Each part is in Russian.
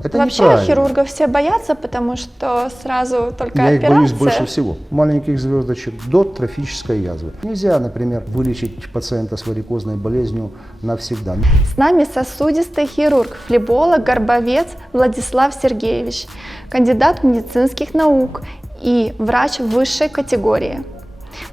Это Вообще хирургов все боятся, потому что сразу только Я их операция. боюсь больше всего. Маленьких звездочек до трофической язвы. Нельзя, например, вылечить пациента с варикозной болезнью навсегда. С нами сосудистый хирург, флеболог, горбовец Владислав Сергеевич, кандидат медицинских наук и врач высшей категории.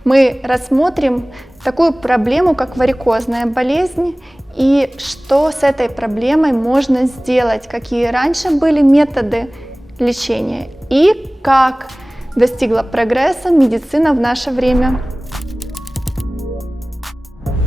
Мы рассмотрим такую проблему, как варикозная болезнь, и что с этой проблемой можно сделать, какие раньше были методы лечения и как достигла прогресса медицина в наше время.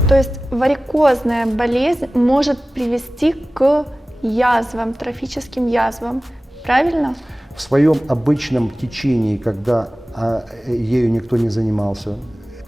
То есть варикозная болезнь может привести к язвам, трофическим язвам. Правильно? В своем обычном течении, когда а, э, ею никто не занимался,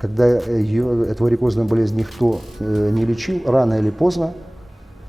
когда э, ее, эту варикозную болезнь никто э, не лечил, рано или поздно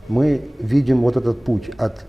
мы видим вот этот путь от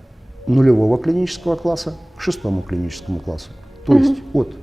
нулевого клинического класса к шестому клиническому классу. То есть от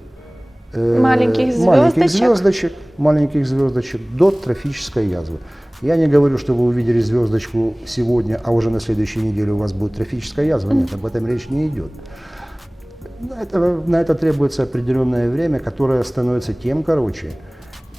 э, Маленьких маленьких звездочек. звездочек, маленьких звездочек до трофической язвы. Я не говорю, что вы увидели звездочку сегодня, а уже на следующей неделе у вас будет трофическая язва. Нет, об этом речь не идет. На это, на это требуется определенное время, которое становится тем короче,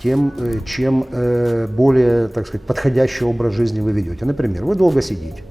тем, э, чем э, более, так сказать, подходящий образ жизни вы ведете. Например, вы долго сидите.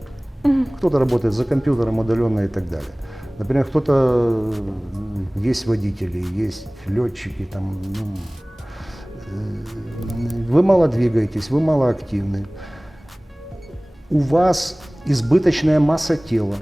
Кто-то работает за компьютером удаленно и так далее. Например, кто-то э, есть водители, есть летчики, там, ну, вы мало двигаетесь, вы мало активны. У вас избыточная масса тела.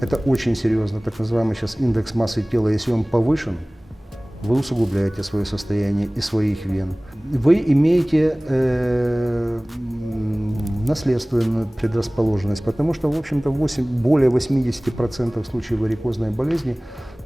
Это очень серьезно, так называемый сейчас индекс массы тела. Если он повышен, вы усугубляете свое состояние и своих вен. Вы имеете э, наследственную предрасположенность, потому что, в общем-то, 8, более 80% случаев варикозной болезни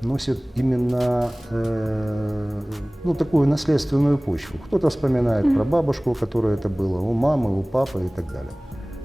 носят именно э, ну, такую наследственную почву. Кто-то вспоминает про бабушку, у которой это было, у мамы, у папы и так далее.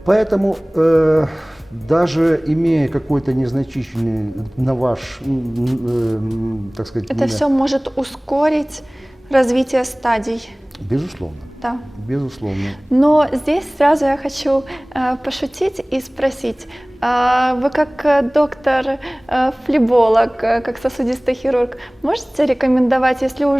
Поэтому э, даже имея какой-то незначительный на ваш, э, так сказать, Это все может ускорить развитие стадий. безусловно, Да. безусловно. Но здесь сразу я хочу э, пошутить и спросить. а вы как э, доктор, э, флеболог, э, как сосудистый хирург, можете рекомендовать, если у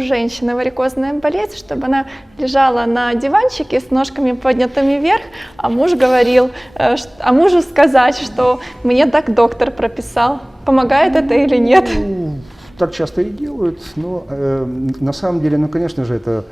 женщины варикозная болезнь, чтобы она лежала на диванчике с ножками поднятыми вверх, а муж говорил, э, а мужу сказать, что мне так доктор прописал. Помогает это или нет? Ну, так часто и делают, но э, на самом деле, ну, конечно же, это,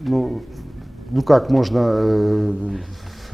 ну, ну как можно, э,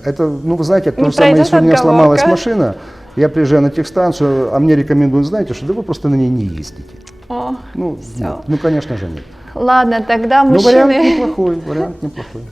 это, ну, вы знаете, то же самое, если у меня сломалась машина, я приезжаю на техстанцию, а мне рекомендуют, знаете, что да вы просто на ней не ездите. О, Ну, нет, ну, конечно же, нет. ладно, тогда Но вариант мужчины... неплохой, вариант неплохой.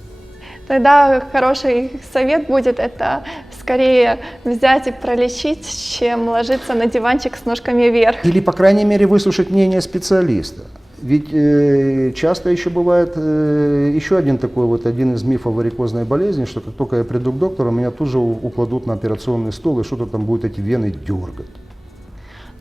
Тогда хороший совет будет это скорее взять и пролечить, чем ложиться на диванчик с ножками вверх. Или, по крайней мере, выслушать мнение специалиста. Ведь э, часто еще бывает э, еще один такой вот, один из мифов варикозной болезни, что как только я приду к доктору, меня тут же укладут на операционный стол и что-то там будет эти вены дергать.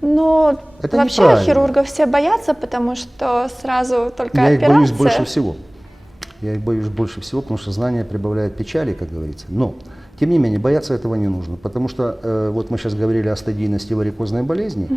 Но Это вообще хирургов все боятся, потому что сразу только я их операция. боюсь больше всего. Я их боюсь больше всего, потому что знание прибавляет печали, как говорится. Но, тем не менее, бояться этого не нужно, потому что э, вот мы сейчас говорили о стадийности варикозной болезни.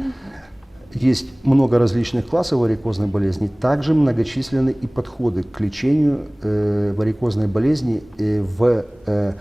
Есть много различных классов варикозной болезни, также многочисленны и подходы к лечению э, варикозной болезни э, в, э,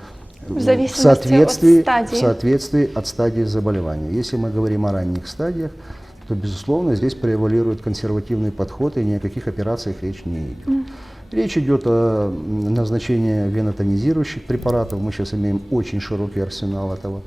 В зависимости соответствии, от стадии. в соответствии от стадии заболевания. Если мы говорим о ранних стадиях, то, безусловно, здесь превалирует консервативный подход, и ни о каких операциях речь не идет. Речь идет о назначении венотонизирующих препаратов. Мы сейчас имеем очень широкий арсенал этого.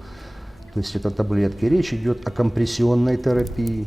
То есть это таблетки. Речь идет о компрессионной терапии.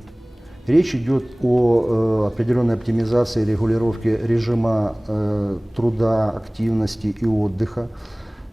Речь идет о э, определенной оптимизации регулировке режима э, труда, активности и отдыха.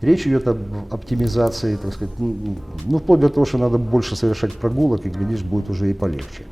Речь идет об оптимизации, так сказать, ну, ну, вплоть до того, что надо больше совершать прогулок, и, глядишь, будет уже и полегче.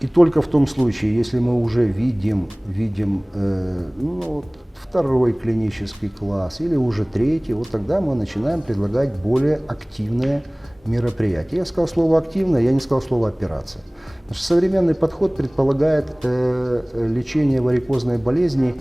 И только в том случае, если мы уже видим, видим э, ну, вот второй клинический класс или уже третий, вот тогда мы начинаем предлагать более активные мероприятия. Я сказал слово «активное», я не сказал слово «операция». Потому что современный подход предполагает э, лечение варикозной болезни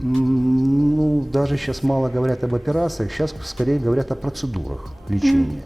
Ну, даже сейчас мало говорят об операциях, сейчас скорее говорят о процедурах лечения.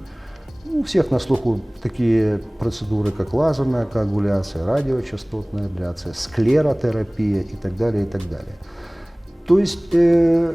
У всех на слуху такие процедуры, как лазерная коагуляция, радиочастотная абляция, склеротерапия и так далее, и так далее. То есть э,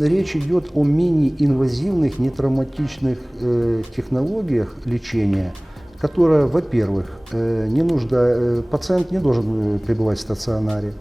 речь идет о мини-инвазивных, нетравматичных э, технологиях лечения, которая, во-первых, э, не нужда, э, пациент не должен э, пребывать в стационаре,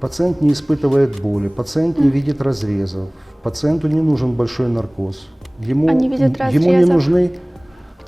пациент не испытывает боли, пациент не видит разрезов, пациенту не нужен большой наркоз, ему, не видит ему не нужны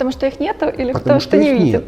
Потому что их нету или Потому потому что что не нет.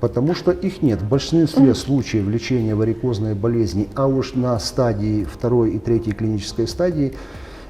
Потому что их нет. В большинстве случаев лечения варикозной болезни, а уж на стадии второй и третьей клинической стадии,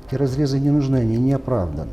эти разрезы не нужны, они не оправданы.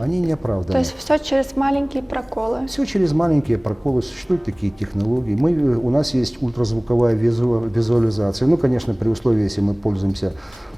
Они не оправданы. То есть все через маленькие проколы. Все через маленькие проколы. Существуют такие технологии. Мы, э, у нас есть ультразвуковая визу- визуализация. Ну, конечно, при условии, если мы пользуемся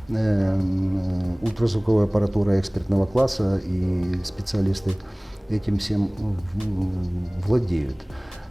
э, м, ультразвуковой аппаратурой экспертного класса и специалисты этим всем в- владеют.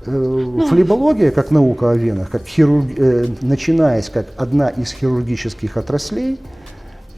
Э, Флебология, как наука о венах, как хирург- э, начинаясь как одна из хирургических отраслей,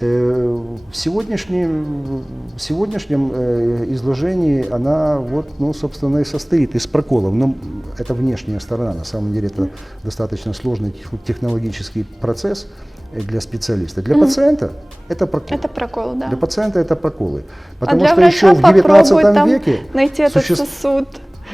Э, В сегодняшнем, в сегодняшнем э, изложении она вот, ну, собственно, и состоит из проколов. Но это внешняя сторона. На самом деле это достаточно сложный тех- технологический процесс э, для специалиста. Для пациента это прокол. Это прокол, да. Для пациента это проколы. а Потому для что еще в попробуй 19 там веке найти этот суще- сосуд.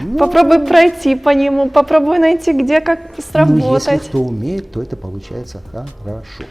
Ну, Попробуй пройти по нему, попробуй найти, где как Ну, если сработать. кто умеет, то это получается хорошо.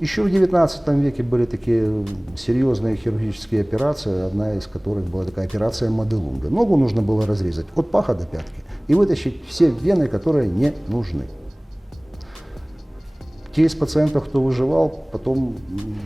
Еще в 19 веке были такие серьезные хирургические операции, одна из которых была такая операция Маделунга. Ногу нужно было разрезать от паха до пятки и вытащить все вены, которые не нужны. Те из пациентов, кто выживал, потом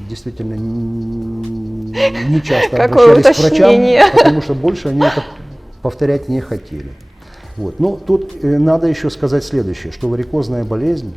действительно не часто Какое обращались к врачам, потому что больше они это повторять не хотели. Вот. Но тут э, надо еще сказать следующее, что варикозная болезнь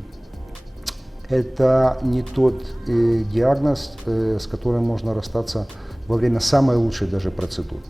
это не тот э, диагноз, э, с которым можно расстаться во время самой лучшей даже процедуры.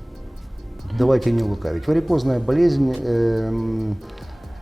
Давайте не лукавить. Варикозная болезнь, э, м,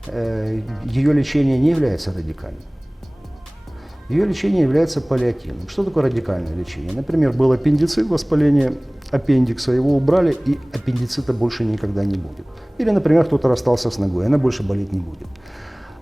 э, ее лечение не является радикальным. Ее лечение является паллиативным. Что такое радикальное лечение? Например, был аппендицит, воспаление аппендикса, его убрали, и аппендицита больше никогда не будет. Или, например, кто-то расстался с ногой, она больше болеть не будет.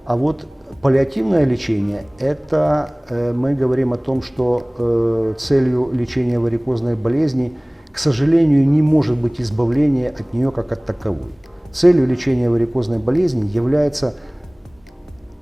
А вот паллиативное лечение, это э, мы говорим о том, что э, целью лечения варикозной болезни, к сожалению, не может быть избавление от нее как от таковой. Целью лечения варикозной болезни является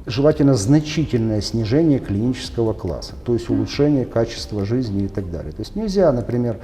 желательно значительное снижение клинического класса, то есть улучшение качества жизни и так далее. То есть нельзя, например,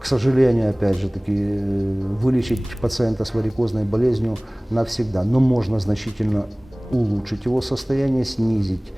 к сожалению, опять же таки, э, вылечить пациента с варикозной болезнью навсегда, но можно значительно улучшить его состояние, снизить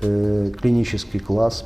э, клинический класс,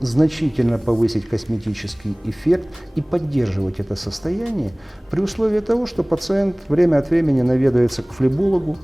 значительно повысить косметический эффект и поддерживать это состояние при условии того, что пациент время от времени наведается к флебологу,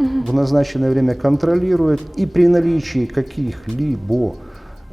в назначенное время контролирует и при наличии каких-либо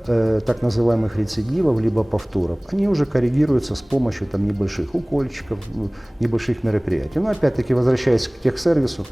э, так называемых рецидивов, либо повторов, они уже коррегируются с помощью там, небольших укольчиков, ну, небольших мероприятий. Но опять-таки, возвращаясь к техсервису,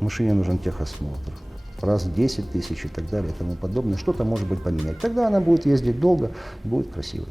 машине нужен техосмотр. Раз в 10 тысяч и так далее и тому подобное. Что-то может быть поменять. Тогда она будет ездить долго, будет красиво.